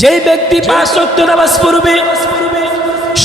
যেই ব্যক্তি পাঁচ ওয়াক্ত নামাজ পড়বে,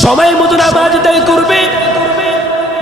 সময় মতো নামাজ আদায় করবে,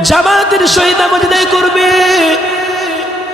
জামাতের সহিত নামাজ আদায় করবে,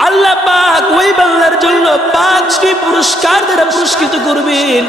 আল্লাহ পাক ওই বাংলার জন্য পাঁচটি পুরস্কার দ্বারা পুরস্কৃত করবেন।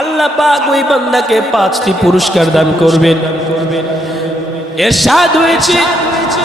আল্লাহ পাক ওই বান্দাকে পাঁচটি পুরস্কার দান করবেন। এর এরশাদ হয়েছে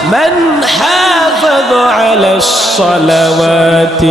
من حافظ على الصلوات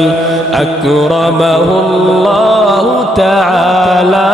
أكرمه الله تعالى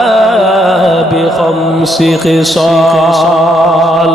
بخمس خصال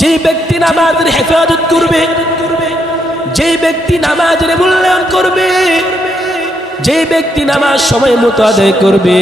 যে ব্যক্তি নামাজের হেফাজত করবে যে ব্যক্তি নামাজের মূল্যায়ন করবে যে ব্যক্তি নামাজ সময় মতো আদায় করবে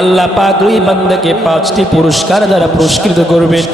আল্লাহ পাক ওই বান্দাকে পাঁচটি পুরস্কার দ্বারা পুরস্কৃত করবেন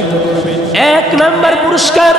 এক নাম্বার পুরস্কার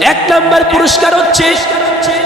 এক নাম্বার পুরস্কার হচ্ছে,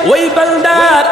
ওই বান্দার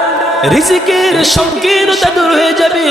রিজিকের সংকীর্ণতা দূর হয়ে যাবে।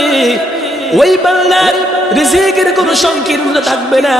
ওই বান্দার রিজিকের কোনো সংকীর্ণতা থাকবে না।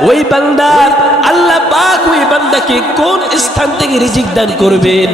ওই বান্দার আল্লাহ পাক ওই বান্দাকে কোন স্থান থেকে রিজিক দান করবেন?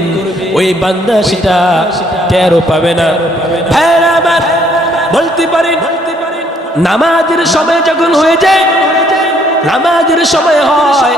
ওই বান্দা সেটা টেরও পাবে না। ভাইরা পারেন। নামাজের সময় যখন হয়ে যায়, নামাজের সময় হয়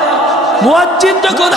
যখন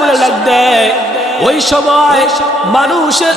বলে দেয়, ওই সময় মানুষের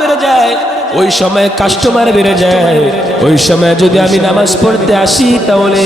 বেড়ে যায়, ওই সময় কাস্টমার বেড়ে যায়। ওই সময় যদি আমি নামাজ পড়তে আসি, তাহলে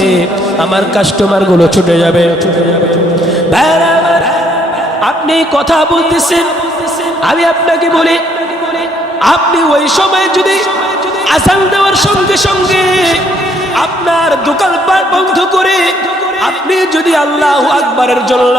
আমার কাস্টমারগুলো ছুটে যাবে। আপনি কথা বলতেছেন, আমি আপনাকে বলি, আপনি ওই সময় যদি আসান দেওয়ার সঙ্গে সঙ্গে আপনার দোকান বন্ধ করে আপনি যদি আল্লাহ আকবরের জন্য,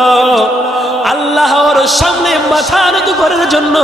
আল্লাহর সামনে মাথা নত করার জন্য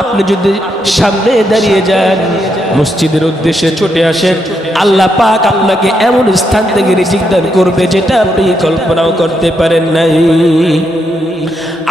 আপনি যদি সামনে দাঁড়িয়ে যান, মসজিদের উদ্দেশ্যে ছুটে আসেন, আল্লাহ পাক আপনাকে এমন স্থান থেকে রিজিকদান করবে যেটা আপনি কল্পনাও করতে পারেন নাই।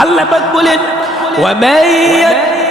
আল্লাহ পাক বলেন, ওয়া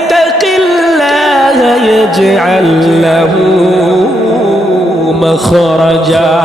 يتق الله يجعل له مخرجا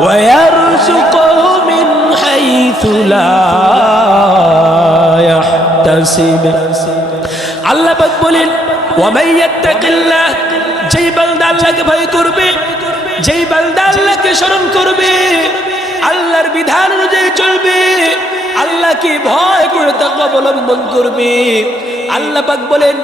ويرزقه من حيث لا يحتسب আল্লাহ পাক বলেন ওয়ামাই ইয়াত্তাকিল্লাহ যেই বান্দা আল্লাহকে ভয় করবে যেই বান্দা আল্লাহকে স্মরণ করবে আল্লাহর বিধান অনুযায়ী চলবে আল্লাহকে ভয় করে তাকে অবলম্বন করবে আল্লাহ পাক বলেন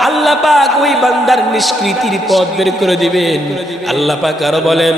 আল্লাহ পাক ওই বান্দার নিষ্কৃতির পথ বের করে দিবেন। আল্লাহ পাক আরও বলেন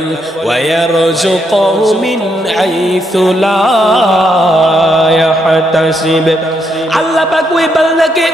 আল্লাহ পাক ওই বান্দাকে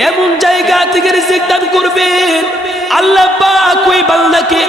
এমন জায়গা থেকে রিজিক দান করবেন আল্লাহ পাক ওই বান্দাকে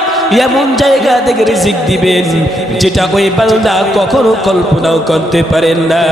এমন জায়গা থেকে রিজিক দিবেন যেটা ওই বান্দা কখনো কল্পনাও করতে পারেন না।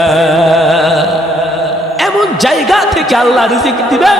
এমন জায়গা থেকে আল্লাহ রিজিক দিবেন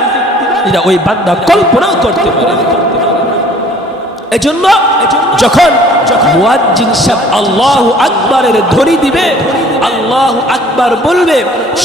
যেটা ওই বান্দা কল্পনাও করতে পারে না। এজন্য যখন মুয়াজ্জিন সাহেব আল্লাহ আকবরের ধরি দিবে, আল্লাহ আকবার বলবে,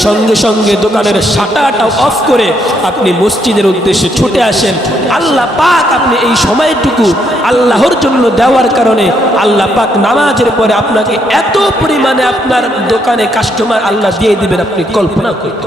সঙ্গে সঙ্গে দোকানের শাটাটা অফ করে আপনি মসজিদের উদ্দেশ্যে ছুটে আসেন। আল্লাহ পাক আপনি এই সময়টুকু আল্লাহর জন্য দেওয়ার কারণে আল্লাহ পাক নামাজের পরে আপনাকে এত পরিমাণে আপনার দোকানে কাস্টমার আল্লাহ দিয়ে দিবেন, আপনি কল্পনা করতে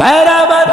ভাইরা আমার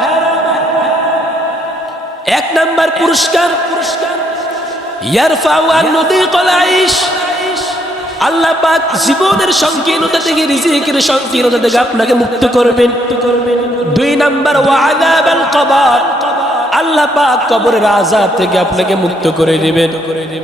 এক নাম্বার পুরস্কার আল্লাহ পাক জীবনের সংকীর্ণতা থেকে রিজিকের সংকীর্ণতা থেকে আপনাকে মুক্ত করবেন। দুই নাম্বার ওয়াদাবাল কবর। আল্লাহ পাক কবরের আযাব থেকে আপনাকে মুক্ত করে দিবেন।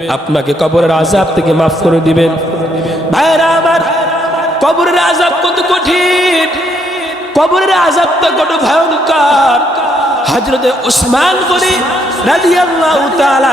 আপনাকে কবরের আযাব থেকে মাফ করে দিবেন। ভাইরা আমার, কবরের আযাব কত কঠিন। কবরের আযাবটা কত ভয়ঙ্কর। হজরতে উসমান গনি রাদিয়াল্লাহু তাআলা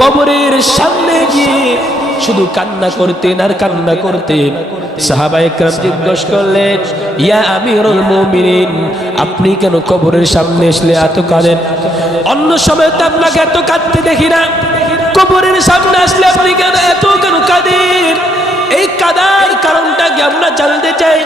কবরের সামনে গিয়ে শুধু কান্না করতেন আর কান্না করতেন। আপনি কেন কবরের সামনে আসলে এত কাঁদেন? অন্য সময় তো আপনাকে এত কাঁদতে দেখি না। কবরের সামনে আসলে আপনি কেন এত কেন কাঁদেন? এই কাদার কারণটা কি আমরা জানতে চাই?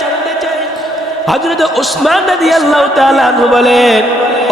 হজরত উসমান তাআলা আনহু বলেন,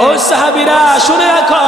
ও সাহাবিরা, শুনে রাখো,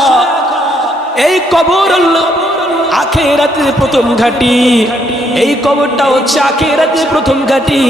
এই কবর আখেরাতের প্রথম ঘাটি, এই কবরটা হচ্ছে আখেরাতে প্রথম ঘাটি,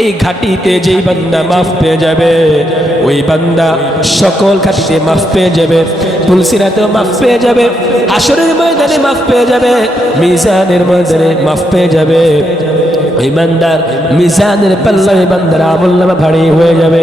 এই ঘাটিতে যেই বান্দা মাফ পেয়ে যাবে, ওই বান্দা সকল ঘাটিতে মাফ পেয়ে যাবে, তুলসিরাতেও মাফ পেয়ে যাবে, হাসরের ময়দানে মাফ পেয়ে যাবে, মিজানের ময়দানে মাফ পেয়ে যাবে। ওই বান্দার মিজানের পাল্লা ওই বান্দার আমল নামা ভারী হয়ে যাবে।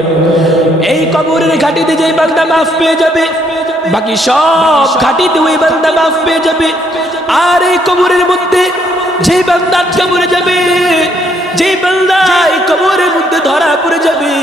এই কবরের ঘাটিতে যেই বান্দা মাফ পেয়ে যাবে, বাকি সব ঘাটিতে ওই বান্দা মাফ পেয়ে যাবে। আর এই কবরের মধ্যে যে বান্দা পড়ে যাবে যে বান্দা এই কবরের মধ্যে ধরা পড়ে যাবে,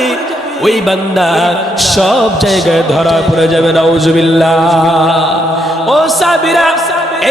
ওই বান্দা সব জায়গায় ধরা পড়ে যাবে, নাউজুবিল্লাহ। ও সাবিরা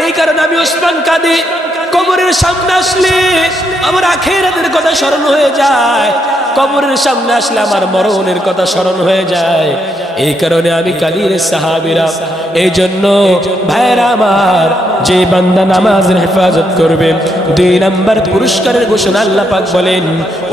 এই কারণে আমি ওসমান কাঁদি কবরের সামনে আসলে আমার আখেরাতের কথা স্মরণ হয়ে যায়। কবরের সামনে আসলে আমার মরণের কথা স্মরণ হয়ে যায়। এই কারণে আমি কাদির সাহাবিরা, এই জন্য ভাইরা আমার, যে বান্দা নামাজের হেফাজত করবে, দুই নাম্বার পুরস্কারের ঘোষণা আল্লাহ পাক বলেন,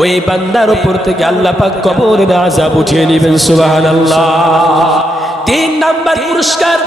ওই বান্দার উপর থেকে আল্লাহ পাক কবরের আজাব উঠিয়ে নেবেন, সুবহানাল্লাহ। তিন নাম্বার পুরস্কার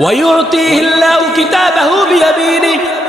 ওয়ায়ুতিহিল্লাহু কিতাবাহু বিয়ামিনিহি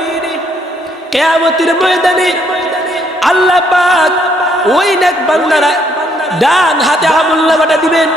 কেয়ামতের ময়দানে আল্লাহ পাক ওই নেক বান্দারা ডান হাতে আমুল্লামাটা দিবেন।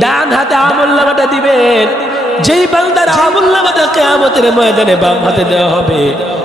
ডান হাতে দিবেন। যেই বান্দার কেয়ামতের ময়দানে বাম হাতে দেওয়া হবে,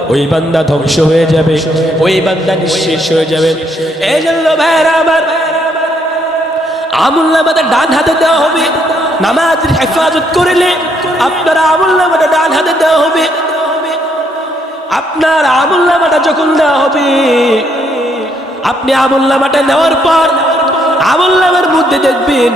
ওই বান্দা ধ্বংস হয়ে যাবে, ওই বান্দা নিঃশেষ হয়ে যাবে। এই জন্য ভাইরা আমার আমুল্লামাটা ডান হাতে দেওয়া হবে। নামাজের হেফাজত করলে আপনার আমুল্লামাটা ডান হাতে দেওয়া হবে। আপনার আমুল্লামাটা যখন দেওয়া হবে, আপনি আমুল্লামাটা নেওয়ার পর আমুল্লামার মধ্যে দেখবেন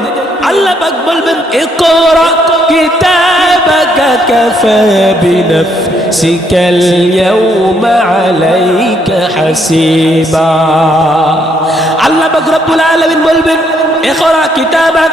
আল্লাহ পাক বলবেন, ইকরা কিতাবাকা কাফা বিনফসিকাল ইয়াউমা আলাইকা হাসিবা। আল্লাহ পাক রব্বুল আলামিন বলবেন ইকরা কিতাবাক,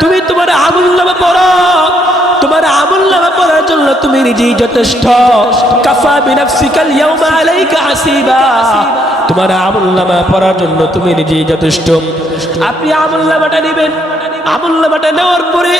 তুমি তোমার আমুল্লামা পড়ো। তোমার আমুল্লামা পড়ার জন্য তুমি নিজেই যথেষ্ট। কাফা বিনাফসিকাল ইয়াউমা আলাইকা হাসিবা। তোমার আমুল্লামা পড়ার জন্য তুমি নিজেই যথেষ্ট। আপনি আমুল্লামাটা নেবেন। আমুল্লামাটা নেওয়ার পরে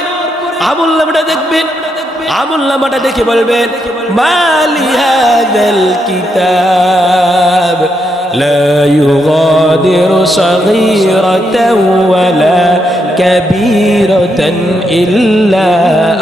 আমুল্লামাটা দেখবেন। আমুল্লামাটা দেখে বলবেন, মালি হাদাল কিতাব। لا يغادر صغيرة ولا كبيرة إلا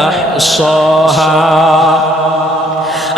أحصاها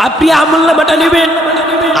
আপনি আমুল্লামাটা নেবেন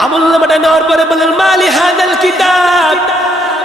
আমুল্লামাটা নেওয়ার পরে বলেন মালি হাদাল কিতাব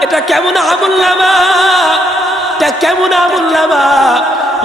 এটা কেমন আমুল্লামা এটা কেমন আমুল্লামা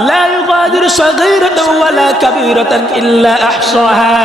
لا يغادر صغيرة ولا كبيرة إلا أحصاها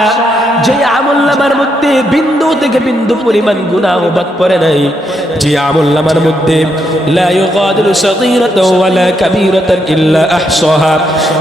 যে আমুল্লামার মধ্যে বিন্দু থেকে বিন্দু পরিমাণ গুনাহ বাদ পড়ে নাই যে আমুল্লামার মধ্যে لا يغادر صغيرة ولا كبيرة إلا أحصاها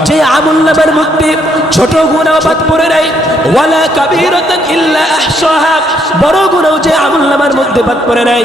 যে আমুল্লামার মধ্যে ছোট গুনাহ বাদ পড়ে নাই ওয়ালা কাবীরাতান ইল্লা আহসাহা বড় গুনাহ যে আমুল্লামার মধ্যে বাদ পড়ে নাই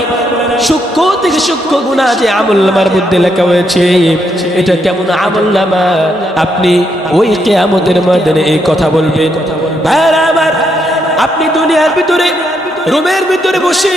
সূক্ষ্ম থেকে সূক্ষ্ম গুনাহ যে আমুল্লামার মধ্যে লেখা হয়েছে এটা কেমন আমুল্লামা আপনি ওই কেয়ামতের ময়দানে এই কথা বলবেন। ভাইরা আমার, আপনি দুনিয়ার ভিতরে, রুমের ভিতরে বসে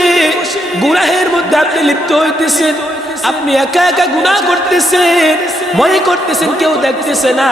গুনাহের মধ্যে আপনি লিপ্ত হইতেছেন, আপনি একা একা গুনাহ করতেছেন মনে করতেছেন কেউ দেখতেছে না।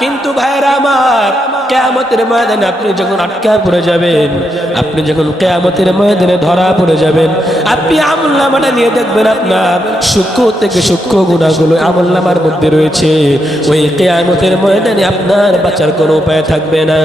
কিন্তু ভাইরা আমার কেয়ামতের ময়দানে আপনি যখন আটকা পড়ে যাবেন আপনি যখন কেয়ামতের ময়দানে ধরা পড়ে যাবেন আপনি আমুল্লামাটা নিয়ে দেখবেন আপনার সূক্ষ্ম থেকে সূক্ষ্ম গুণাগুলো আমুল্লামার মধ্যে রয়েছে। ওই কেয়ামতের ময়দানে আপনার বাঁচার কোনো উপায় থাকবে না।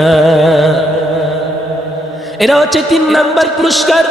এটা হচ্ছে তিন নাম্বার পুরস্কার।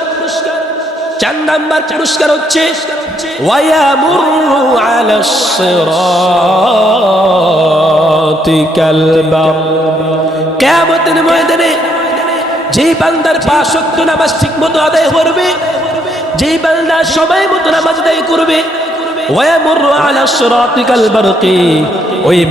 চার নাম্বার পুরস্কার হচ্ছে কেয়ামতের ময়দানে যেই বান্দার পাশক্ত নামাজ ঠিক মতো আদায় করবে, যেই বান্দা সময় মতো নামাজ আদায় করবে ওই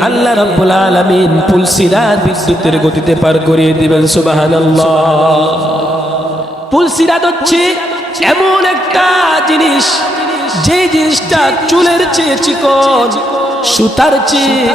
আল্লাহ বিদ্যুতের গতিতে পার করিয়ে দিবেন সুবাহ পুলসিরাত হচ্ছে এমন একটা জিনিস। যে জিনিসটা চুলের চেয়ে চিকন, সুতার চেয়ে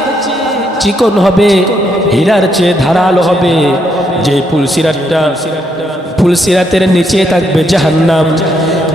চিকন হবে, হীরার চেয়ে ধারালো হবে। যে পুলসিরাতটা পুলসিরাতের নিচে থাকবে জাহান্নাম।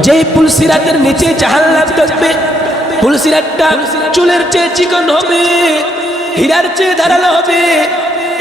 যে পুলসিরাতের নিচে জাহান্নাম থাকবে পুলসিরাতটা চুলের চেয়ে চিকন হবে, হীরার চেয়ে ধারালো হবে।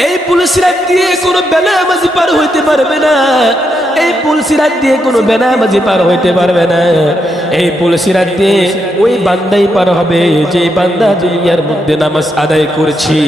এই পুলিশিরাত দিয়ে কোনো বেনামাজি পার হইতে পারবে না। এই পুলসিরাত দিয়ে কোনো বেনামাজি পার হইতে পারবে না। এই পুলসিরাত দিয়ে ওই বান্দাই পার হবে, যে বান্দা দুনিয়ার মধ্যে নামাজ আদায় করছি।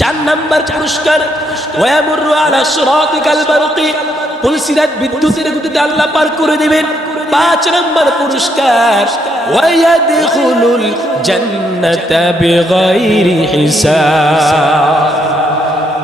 চার নাম্বার পুরস্কার ওয়ামুরু আলা সিরাতিকাল বারকি পুলসিরাত বিদ্যুতের গতিতে আল্লাহ পার করে দিবেন। পাঁচ নাম্বার পুরস্কার, ওয়ায়াদখুলুল জান্নাতা বিগাইরি হিসাব।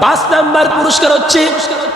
পাঁচ নাম্বার পুরস্কার হচ্ছে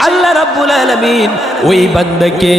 আল্লাহ রাব্বুল আলামিন। ওই বান্দাকে,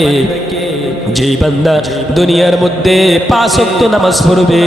যেই বান্দা দুনিয়ার মধ্যে পাঁচ ওয়াক্ত নামাজ পড়বে,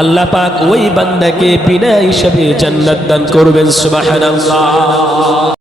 আল্লাহ পাক ওই বান্দাকে বিনা হিসাবে জান্নাত দান করবেন, সুবহানাল্লাহ।